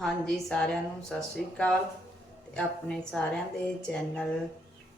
ਹਾਂਜੀ, ਸਾਰਿਆਂ ਨੂੰ ਸਤਿ ਸ੍ਰੀ ਅਕਾਲ ਤੇ ਆਪਣੇ ਸਾਰਿਆਂ ਦੇ ਚੈਨਲ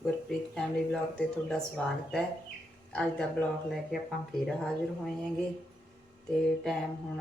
ਗੁਰਪ੍ਰੀਤ ਫੈਮਿਲੀ ਵਲੌਗ ਤੇ ਤੁਹਾਡਾ ਸਵਾਗਤ ਹੈ। ਅੱਜ ਦਾ ਵਲੌਗ ਲੈ ਕੇ ਆਪਾਂ ਫੇਰ ਹਾਜ਼ਰ ਹੋਏ ਹਾਂਗੇ ਤੇ ਟਾਈਮ ਹੁਣ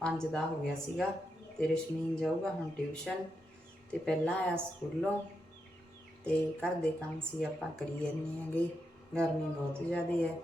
5 ਦਾ ਹੋ ਗਿਆ ਸੀਗਾ ਤੇ ਰਸ਼ਮੀਨ ਜਾਊਗਾ ਹੁਣ ਟਿਊਸ਼ਨ ਤੇ ਪਹਿਲਾਂ ਆਇਆ ਸਕੂਲੋਂ ਤੇ ਘਰ ਦੇ ਕੰਮ ਸੀ ਆਪਾਂ ਕਰੀ ਜਾਂਦੇ ਹਾਂਗੇ। ਗਰਮੀ ਬਹੁਤ ਜ਼ਿਆਦਾ ਹੈ,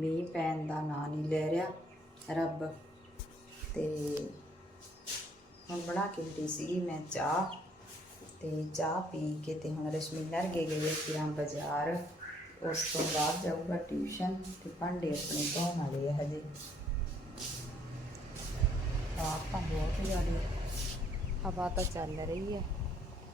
ਮੀਂਹ ਪੈਣ ਦਾ ਨਾਂ ਨਹੀਂ ਲੈ ਰਿਹਾ ਰੱਬ ਤੇ ਹੁਣ ਬਣਾ ਕੇ ਹਟੀ ਸੀਗੀ ਮੈਂ ਚਾਹ ਤੇ ਚਾਹ ਪੀ ਕੇ ਤੇ ਹੁਣ ਰਸ਼ਮੀਨਰ ਗਏ ਗਏ ਕਿਰਾਂ ਬਾਜ਼ਾਰ। ਉਸ ਤੋਂ ਬਾਅਦ ਜਾਊਗਾ ਟਿਊਸ਼ਨ ਤੇ ਭਾਂਡੇ ਆਪਣੇ ਧੋਣ ਵਾਲੇ ਆ ਹਜੇ। ਆਹ ਤਾਂ ਬਹੁਤ ਜ਼ਿਆਦਾ ਹਵਾ ਤਾਂ ਚੱਲ ਰਹੀ ਹੈ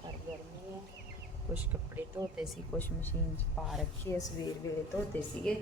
ਪਰ ਗਰਮੀ ਹੈ ਕੁਝ ਕੱਪੜੇ ਧੋਤੇ ਸੀ ਕੁਝ ਮਸ਼ੀਨ 'ਚ ਪਾ ਰੱਖੇ ਆ, ਸਵੇਰ ਵੇਲੇ ਧੋਤੇ ਸੀਗੇ।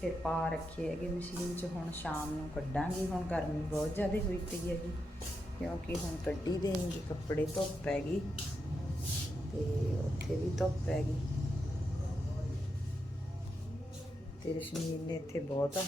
ਫਿਰ ਪਾ ਰੱਖੇ ਹੈਗੇ ਮਸ਼ੀਨ 'ਚ, ਹੁਣ ਸ਼ਾਮ ਨੂੰ ਕੱਢਾਂਗੇ, ਹੁਣ ਗਰਮੀ ਬਹੁਤ ਜ਼ਿਆਦਾ ਹੋਈ ਪਈ ਹੈਗੀ। ਕਿਉਂਕਿ ਹੁਣ ਕੱਢੀ ਦੇਣਗੇ ਕੱਪੜੇ ਧੁੱਪ ਪੈ ਗਈ ਤੇ ਉੱਥੇ ਵੀ ਧੁੱਪ ਹੈਗੀ ਤੇ ਰਸ਼ਮੀਨ ਨੇ ਇੱਥੇ ਬਹੁਤ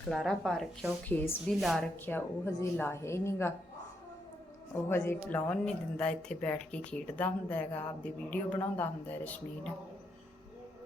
ਖਲਾਰਾ ਪਾ ਰੱਖਿਆ, ਉਹ ਖੇਸ ਵੀ ਲਾ ਰੱਖਿਆ, ਉਹ ਹਜੇ ਲਾਹੇ ਹੀ ਨਹੀਂਗਾ ਉਹ ਹਜੇ ਲਾਉਣ ਨਹੀਂ ਦਿੰਦਾ, ਇੱਥੇ ਬੈਠ ਕੇ ਖੇਡਦਾ ਹੁੰਦਾ ਹੈਗਾ, ਆਪਦੀ ਵੀਡੀਓ ਬਣਾਉਂਦਾ ਹੁੰਦਾ ਹੈ ਰਸ਼ਮੀਨ।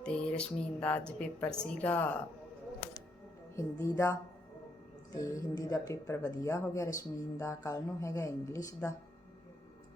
ਤੇ ਰਸ਼ਮੀਨ ਦਾ ਅੱਜ ਪੇਪਰ ਸੀਗਾ ਹਿੰਦੀ ਦਾ। ਤੇ ਹਿੰਦੀ ਦਾ ਪੇਪਰ ਵਧੀਆ ਹੋ ਗਿਆ, ਰਸ਼ਮੀਨ ਦਾ ਕੱਲ ਨੂੰ ਹੈਗਾ ਇੰਗਲਿਸ਼ ਦਾ।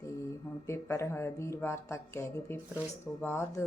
ਤੇ ਹੁਣ ਪੇਪਰ ਹੈ, ਵੀਰਵਾਰ ਤੱਕ ਹੈਗੇ ਪੇਪਰ, ਉਸ ਤੋਂ ਬਾਅਦ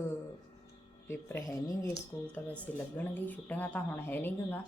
ਪੇਪਰ ਹੈ ਨਹੀਂਗੇ ਸਕੂਲ, ਤਾਂ ਵੈਸੇ ਲੱਗਣਗੇ ਛੁੱਟੀਆਂ ਤਾਂ ਹੁਣ ਹੈ ਨਹੀਂ ਗੀਆਂ।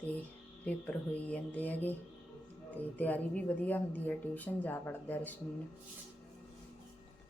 ਤੇ ਪੇਪਰ ਹੋਈ ਜਾਂਦੇ ਹੈਗੇ, ਤੇ ਤਿਆਰੀ ਵੀ ਵਧੀਆ ਹੁੰਦੀ ਹੈ, ਟਿਊਸ਼ਨ ਜਾ ਵੜਦਾ ਰਸ਼ਮੀਨ।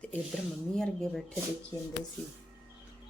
ਤੇ ਇੱਧਰ ਮੰਮੀ ਅਰਗੇ ਬੈਠੇ ਦੇਖੀ ਜਾਂਦੇ ਸੀ।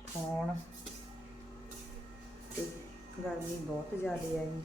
ਫੋਨ ਗਰਮੀ ਬਹੁਤ ਜ਼ਿਆਦਾ ਹੈ ਜੀ।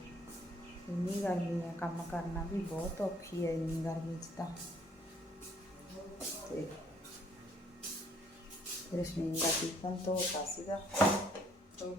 ਇੰਨੀ ਗਰਮੀ ਹੈ ਕੰਮ ਕਰਨਾ ਵੀ ਬਹੁਤ ਔਖੀ ਹੈ ਇੰਨੀ ਗਰਮੀ 'ਚ ਤਾਂ। ਤੇ ਰਸ਼ਮੀਨ ਦਾ ਟਿਫਨ ਧੋਤਾ ਸੀਗਾ। ਧੋ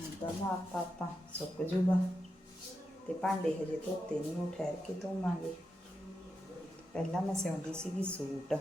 ਮੁੱਦਾ ਮਾਰਤਾ ਆਪਾਂ, ਸੁੱਕ ਜੂਗਾ। ਤੇ ਭਾਂਡੇ ਹਜੇ ਧੋਤੇ ਨਹੀਂ ਉਹ ਠਹਿਰ ਕੇ ਧੋਵਾਂਗੇ। ਪਹਿਲਾਂ ਮੈਂ ਸਿਉਂਦੀ ਸੀਗੀ ਸੂਟ।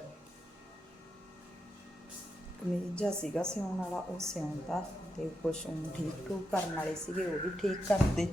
ਕਮੀਜ਼ਾ ਸੀਗਾ ਸਿਉਣ ਵਾਲਾ, ਉਹ ਸਿਉਂਦਾ। ਤੇ ਕੁਛ ਊਂ ਠੀਕ ਠੂਕ ਕਰਨ ਵਾਲੇ ਸੀਗੇ, ਉਹ ਵੀ ਠੀਕ ਕਰਦੇ।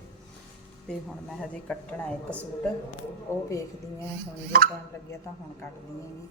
ਤੇ ਹੁਣ ਮੈਂ ਹਜੇ ਕੱਟਣਾ ਇੱਕ ਸੂਟ। ਉਹ ਵੇਖਦੀ ਆ, ਹੁਣ ਜੇ ਟਾਈਮ ਲੱਗਿਆ ਤਾਂ ਹੁਣ ਕੱਟਦੀ ਆਂਗੀ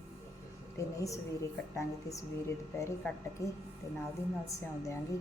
ਤੇ ਨਹੀਂ, ਸਵੇਰੇ ਕੱਟਾਂਗੇ ਤੇ ਸਵੇਰੇ ਦੁਪਹਿਰੇ ਕੱਟ ਕੇ ਤੇ ਨਾਲ ਦੀ ਨਾਲ ਸਿਉਂ ਦਿਆਂਗੀ।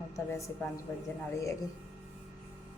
ਹੁਣ ਤਾਂ ਵੈਸੇ 5 ਵਜੇ ਨਾਲੇ ਹੈਗੇ।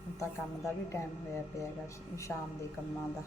ਹੁਣ ਤਾਂ ਕੰਮ ਦਾ ਵੀ ਟਾਈਮ ਹੋਇਆ ਪਿਆ ਹੈਗਾ, ਸ਼ਾਮ ਦੇ ਕੰਮਾਂ ਦਾ।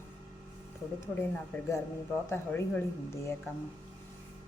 ਥੋੜੇ ਥੋੜੇ ਨਾ ਫਿਰ ਗਰਮੀ ਬਹੁਤ ਹੈ ਹੌਲੀ ਹੌਲੀ ਹੁੰਦੇ ਹੈ ਕੰਮ।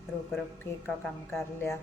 ਰੁਕ ਰੁਕ ਕੇ ਇੱਕ ਕੰਮ ਕਰ ਲਿਆ।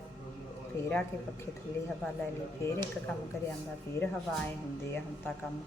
ਫੇਰ ਆ ਕੇ ਪੱਖੇ ਥੱਲੇ ਹਵਾ ਲੈ ਲਈ, ਫੇਰ ਇੱਕ ਕੰਮ ਕਰ ਆਂਦਾ ਫੇਰ ਹਵਾ ਆਏ ਹੁੰਦੇ ਆ ਹੁਣ ਤਾਂ ਕੰਮ।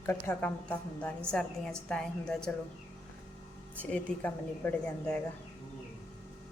ਇਕੱਠਾ ਕੰਮ ਤਾਂ ਹੁੰਦਾ ਨਹੀਂ ਸਰਦੀਆਂ 'ਚ ਤਾਂ ਐ ਹੁੰਦਾ, ਚਲੋ, ਛੇਤੀ ਕੰਮ ਨਿਬੜ ਜਾਂਦਾ ਹੈਗਾ।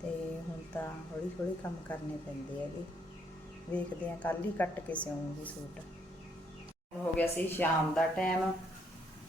ਤੇ ਹੁਣ ਤਾਂ ਹੌਲੀ ਹੌਲੀ ਕੰਮ ਕਰਨੇ ਪੈਂਦੇ ਹੈਗੇ। ਵੇਖਦੇ ਆ ਕੱਲ ਹੀ ਕੱਟ ਕੇ ਸਿਉਂਗੀ ਸੂਟ। ਹੋ ਗਿਆ ਸੀ ਸ਼ਾਮ ਦਾ ਟਾਈਮ।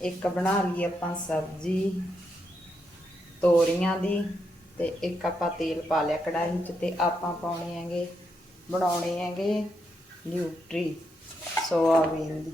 ਇੱਕ ਬਣਾ ਲਈ ਆਪਾਂ ਸਬਜ਼ੀ, ਤੋਰੀਆਂ ਦੀ, ਤੇ ਇੱਕ ਆਪਾਂ ਤੇਲ ਪਾ ਲਿਆ ਕੜਾਹੀ 'ਚ ਤੇ ਆਪਾਂ ਪਾਉਣੇ ਹੈਗੇ ਬਣਾਉਣੇ ਹੈਗੇ ਨਿਊਟਰੀ, ਸੋਆਬੀਨ ਦੀ।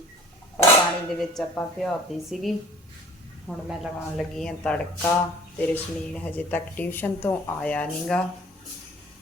ਪਾਣੀ ਦੇ ਵਿੱਚ ਆਪਾਂ ਭਿਓਤੀ ਸੀਗੀ। ਹੁਣ ਮੈਂ ਲਗਾਉਣ ਲੱਗੀ ਹਾਂ ਤੜਕਾ ਤੇ ਰਸ਼ਮੀਨ ਹਜੇ ਤੱਕ ਟਿਊਸ਼ਨ ਤੋਂ ਆਇਆ ਨਹੀਂਗਾ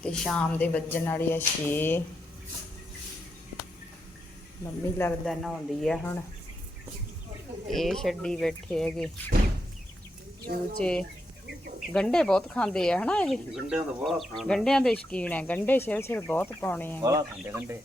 ਤੇ ਸ਼ਾਮ ਦੇ ਵੱਜਣ ਵਾਲੀ ਆ 6 ਮੰਮੀ ਲੱਗਦਾ ਨਹਾਉਂਦੀ ਆ ਹੁਣ। ਇਹ ਛੱਡੀ ਬੈਠੇ ਹੈਗੇ। ਚੂਚੇ ਗੰਡੇ ਬਹੁਤ ਖਾਂਦੇ ਆ ਹਨਾ ਇਹ? ਗੰਡਿਆਂ ਦਾ ਖਾਣ। ਗੰਡਿਆਂ ਦੇ ਸ਼ਕੀਨ ਹੈ ਗੰਡੇ ਛਿਲ ਛਿਲ ਬਹੁਤ ਪਾਉਣੇ ਆ। ਬਾਹਲਾ ਖਾਂਦੇ ਗੰਡੇ।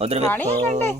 ਉਧਰ ਵੇਖੋ। ਗੰਡੇ?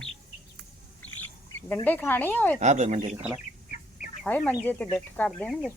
ਗੰਡੇ ਖਾਣੇ ਆ ਓਏ? ਆ ਪੇ ਮੰਜੇ ਤੇ ਖਲਾ ਹਾਏ ਮੰਜੇ ਤੇ ਬੈਠ ਕਰ ਦੇਣਗੇ।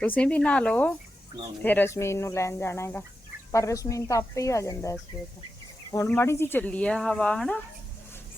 ਤੁਸੀਂ ਵੀ ਨਹਾ ਲਓ। ਫਿਰ ਰਸ਼ਮੀਨ ਨੂੰ ਲੈਣ ਜਾਣਾ ਹੈਗਾ। ਪਰ ਰਸ਼ਮੀਨ ਤਾਂ ਆਪੇ ਹੀ ਆ ਜਾਂਦਾ ਇਸ ਵੇਲੇ ਹੁਣ ਮਾੜੀ ਜੀ ਚੱਲੀ ਆ ਹਵਾ ਹਨਾ?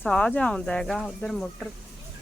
ਸਾਹ ਜਾ ਆਉਂਦਾ ਹੈਗਾ। ਉਧਰ ਮੋਟਰ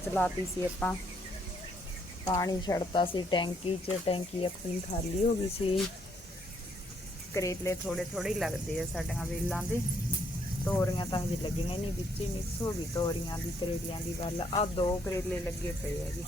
ਚਲਾਤੀ ਸੀ ਆਪਾਂ। ਪਾਣੀ ਛੱਡਤਾ ਸੀ, ਟੈਂਕੀ 'ਚ, ਟੈਂਕੀ ਆਪਣੀ ਖਾਲੀ ਹੋ ਗਈ ਸੀ। ਕਰੇਲੇ ਥੋੜੇ ਥੋੜੇ ਹੀ ਲੱਗਦੇ ਆ ਸਾਡੀਆਂ ਵੇਲਾਂ ਦੇ। ਤੋਰੀਆਂ ਤਾਂ ਹਜੇ ਲੱਗੀਆਂ ਨਹੀਂ, ਵਿੱਚ ਹੀ ਮਿਕਸ ਹੋ ਗਈ ਤੋਰੀਆਂ ਦੀ, ਕਰੇਲਿਆਂ ਦੀ ਗੱਲ। ਆ ਦੋ ਕਰੇਲੇ ਲੱਗੇ ਪਏ ਆ ਜੀ।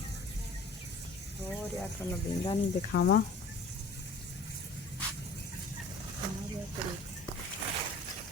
ਹੋਰ ਯਾਰ ਤੁਹਾਨੂੰ ਬਿੰਗਾ ਨਹੀਂ ਦਿਖਾਵਾਂ। ਆ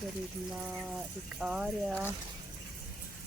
ਕਰੇਲਾ ਇੱਕ ਆ ਰਿਹਾ।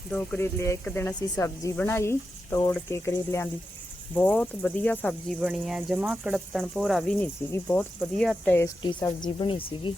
ਦੋ ਕਰੇਲੇ ਇੱਕ ਦਿਨ ਅਸੀਂ ਸਬਜ਼ੀ ਬਣਾਈ ਤੋੜ ਕੇ ਕਰੇਲਿਆਂ ਦੀ। ਬਹੁਤ ਵਧੀਆ ਸਬਜ਼ੀ ਬਣੀ ਹੈ। ਜਮਾ ਕੜਤਣ ਭੋਰਾ ਵੀ ਨਹੀਂ ਸੀਗੀ। ਬਹੁਤ ਵਧੀਆ ਟੇਸਟੀ ਸਬਜ਼ੀ ਬਣੀ ਸੀਗੀ।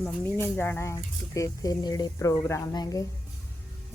ਮੰਮੀ ਨੇ ਜਾਣਾ ਹੈ ਕਿਤੇ ਇੱਥੇ ਨੇੜੇ ਪ੍ਰੋਗਰਾਮ ਹੈਗੇ।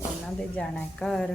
ਉਹਨਾਂ ਦੇ ਜਾਣਾ ਹੈ ਘਰ।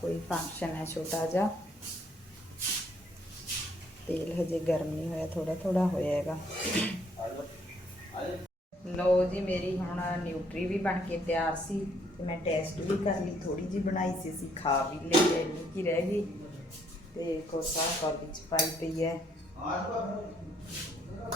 ਕੋਈ ਫੰਕਸ਼ਨ ਹੈ ਛੋਟਾ ਜਿਹਾ। ਤੇਲ ਹਜੇ ਗਰਮ ਨਹੀਂ ਹੋਇਆ ਥੋੜਾ ਥੋੜਾ ਹੋਇਆ ਹੈਗਾ। ਲੋ ਜੀ, ਮੇਰੀ ਹੁਣ ਨਿਊਟਰੀ ਵੀ ਬਣ ਕੇ ਤਿਆਰ ਸੀ। ਤੇ ਮੈਂ ਟੈਸਟ ਵੀ ਕਰ ਲਈ ਥੋੜੀ ਜੀ ਬਣਾਈ ਸੀ ਸੀ ਖਾ ਵੀ ਲਈ ਇੰਨੀ ਕੀ ਰਹਿ ਗਈ। ਤੇ ਕੋਸਾ ਕਾਫੀ ਚ ਪਾਈ ਪਈ ਹੈ।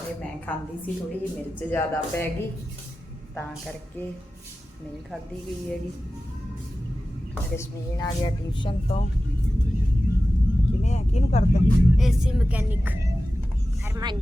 ਤੇ ਮੈਂ ਖਾਂਦੀ ਸੀ ਥੋੜੀ ਜਿਹੀ ਮਿਰਚ ਜ਼ਿਆਦਾ ਪੈ ਗਈ ਤਾਂ ਕਰਕੇ ਨਹੀਂ ਖਾਦੀ ਗਈ ਹੈਗੀ। ਰਸਮੀਨ ਆ ਗਿਆ ਟਿਊਸ਼ਨ ਤੋਂ। ਕਿਵੇਂ ਹੈ ਕਿਹਨੂੰ ਕਰਦਾ? ਏਸੀ ਮਕੈਨਿਕ ਹਰਮਨ।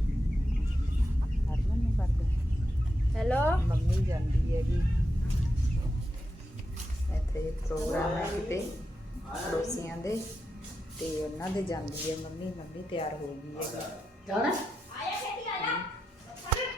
ਹਰਮਨ ਨੂੰ ਕਰਦਾ। ਹੈਲੋ? ਮੰਮੀ ਜਾਂਦੀ ਹੈਗੀ। ਇੱਥੇ ਪ੍ਰੋਗਰਾਮ ਹੈ ਕਿਤੇ ਪੜੋਸੀਆਂ ਦੇ ਤੇ ਉਹਨਾਂ ਦੇ ਜਾਂਦੀ ਹੈ ਮੰਮੀ ਮੰਮੀ ਤਿਆਰ ਹੋ ਗਈ ਹੈ। जाना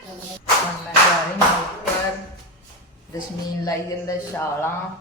ਹੁਣ ਮੈਂ ਜਾ ਰਹੀ ਹਾਂ ਉੱਪਰ। ਰਸ਼ਮੀਨ ਲਾਈ ਜਾਂਦਾ ਛਾਲਾਂ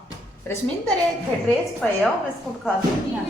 ਰਸ਼ਮੀਨ ਤੇਰੇ ਇੱਥੇ ਡਰੇਸ ਪਏ ਆ ਉਹ ਬਿਸਕੁਟ ਖਾ ਲੈਂਦੀ ਆ।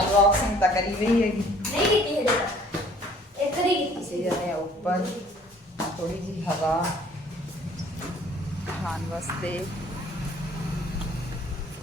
ਅਨਬਾਕਸਿੰਗ ਤਾਂ ਕਰੀ ਗਈ ਹੈਗੀ। ਇਸੇ ਜਾਣੇ ਉੱਪਰ। ਥੋੜੀ ਜੀ ਹਵਾ। ਖਾਣ ਵਾਸਤੇ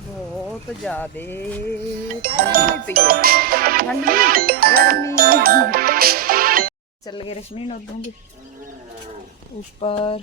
ਬਹੁਤ ਜ਼ਿਆਦੇ ਠੰਡ ਹੋਈ ਪਈ ਹੈ ਠੰਡ ਨਹੀਂ ਗਰਮੀ ਚੱਲ ਗਏ ਰਸ਼ਮੀ ਨੂੰ ਉਦੋਂ ਵੀ ਉੱਪਰ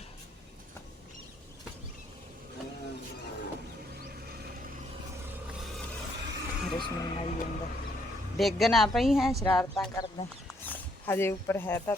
ਰਸ਼ਮੀ ਆਈ ਜਾਂਦਾ ਡਿੱਗ ਨਾ ਪਈ ਹੈ ਸ਼ਰਾਰਤਾਂ ਕਰਦਾ ਹਜੇ ਉੱਪਰ ਹੈ ਤਾਂ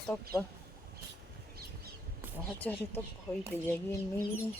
ਧੁੱਪ ਬਹੁਤ ਜ਼ਿਆਦਾ ਧੁੱਪ ਹੋਈ ਪਈ ਹੈਗੀ ਇੰਨੀ ਵੀ ਨਹੀਂ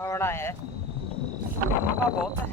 ਹਵਾ ਹੈ ਹਵਾ ਬਹੁਤ ਹੈ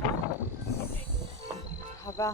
हवा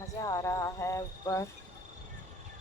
ਮਜ਼ਾ ਆ ਰਹਾ ਹੈ ਉੱਪਰ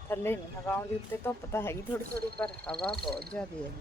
ਥੱਲੇ ਨਹੀਂ ਹਵਾ ਆਉਂਦੀ ਉੱਤੇ ਧੁੱਪ ਤਾਂ ਹੈਗੀ ਥੋੜੀ ਥੋੜੀ ਪਰ ਹਵਾ ਬਹੁਤ ਜ਼ਿਆਦਾ ਹੈ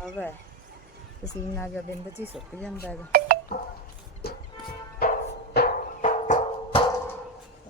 ਹਵਾ ਹੈ ਪਸੀਨਾ ਜਿਹਾ ਬਿੰਦ ਚ ਹੀ ਸੁੱਕ ਜਾਂਦਾ ਹੈਗਾ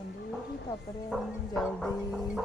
ਤੰਦੂਰ ਵੀ ਤਪ ਰਿਹਾ ਇੰਨੀ ਜਲਦੀ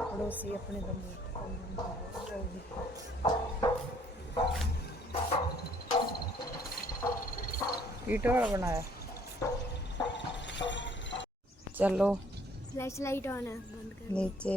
ਪੜੋਸੀ ਆਪਣੇ ਤੰਦੂਰ ਤੋਂ ਬਹੁਤ ਜਲਦੀ ਕੀ ਢੋਲ ਬਣਾਇਆ ਚਲੋ फ्लैश लाइट ऑन है बंद कर नीचे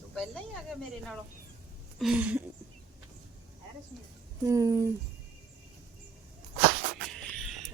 ਤੂੰ ਪਹਿਲਾਂ ਹੀ ਆ ਗਿਆ ਮੇਰੇ ਨਾਲੋਂ हम्म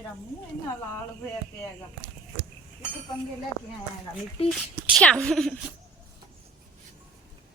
ਤੇਰਾ ਮੂੰਹ ਇੰਨਾ ਲਾਲ ਹੋਇਆ ਪਿਆ ਹੈਗਾ ਕਿੱਥੇ ਪੰਗੇ ਲੈ ਕੇ ਆਇਆ ਹੈਗਾ ਮਿੱਟੀ ਛਾ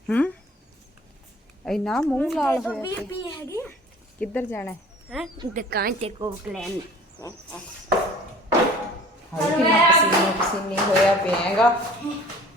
ਹੂੰ ਇੰਨਾ ਮੂੰਹ ਲਾਲ ਹੋਇਆ ਪਿਆ ਵੀ ਹੈਗੀ ਕਿੱਧਰ ਜਾਣਾ ਹੈ ਦੁਕਾਨ ਤੇ ਕੋਕ ਲੈਣ ਹਾਏ ਕਿੰਨਾ ਪਸੀਨਾ ਪਸੀਨੀ ਹੋਇਆ ਪਿਆ ਹੈਗਾ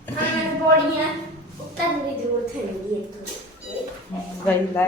ਖਾਣ ਬੋੜੀਆਂ ਉੱਤਰ ਦੀ ਜ਼ਰੂਰਤ ਨਹੀਂ ਇੱਥੋਂ ਗਈ ਲੈ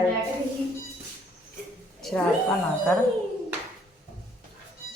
ਸ਼ਰਾਰਤਾਂ ਨਾ ਕਰ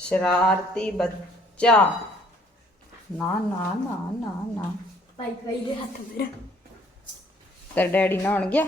ਸ਼ਰਾਰਤੀ ਬੱਚਾ। ਨਾ ਨਾ ਨਾ ਨਾ ਨਾ। ਭਾਈ ਭਾਈ ਦੇ ਹੱਥ ਮੇਰਾ। ਤੇਰਾ ਡੈਡੀ ਨਹਾਉਣ ਗਿਆ?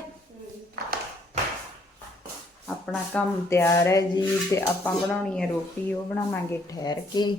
ਆਪਣਾ ਕੰਮ ਤਿਆਰ ਹੈ ਜੀ ਤੇ ਆਪਾਂ ਬਣਾਉਣੀ ਹੈ ਰੋਟੀ ਉਹ ਬਣਾਵਾਂਗੇ ਠਹਿਰ ਕੇ।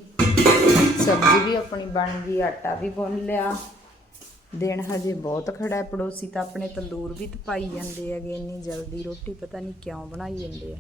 ਸਬਜ਼ੀ ਵੀ ਆਪਣੀ ਬਣ ਗਈ ਆਟਾ ਵੀ ਗੁੰਨ ਲਿਆ। ਦਿਨ ਹਜੇ ਬਹੁਤ ਖੜਾ ਹੈ ਪੜੋਸੀ ਤਾਂ ਆਪਣੇ ਤੰਦੂਰ ਵੀ ਤਪਾਈ ਜਾਂਦੇ ਹੈਗੇ ਇੰਨੀ ਜਲਦੀ ਰੋਟੀ ਪਤਾ ਨਹੀਂ ਕਿਉਂ ਬਣਾਈ ਜਾਂਦੇ ਆ।